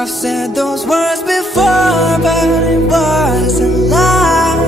I've said those words before, but it was a lie.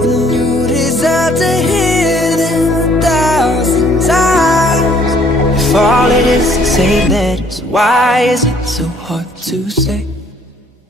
And you deserve to hear them a thousand times. If all it is to say that is why is it so hard to say?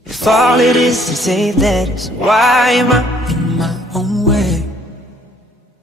If all it is to say that is why am I in my own way?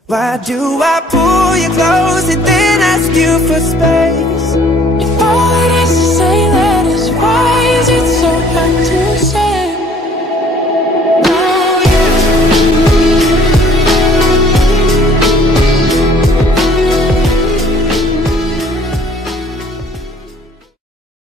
Why do I pull you close and then ask you for space?